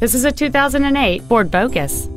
This is a 2008 Ford Focus.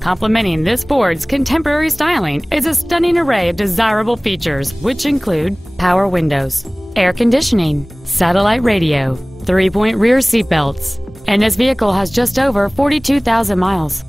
Complementing this Ford's contemporary styling is a stunning array of desirable features, which include power windows, air conditioning, satellite radio, three-point rear seatbelts, and this vehicle has just over 42,000 miles.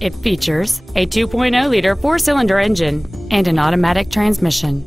It features a 2.0-liter four-cylinder engine and an automatic transmission.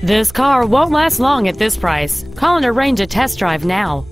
This car won't last long at this price. Call and arrange a test drive now.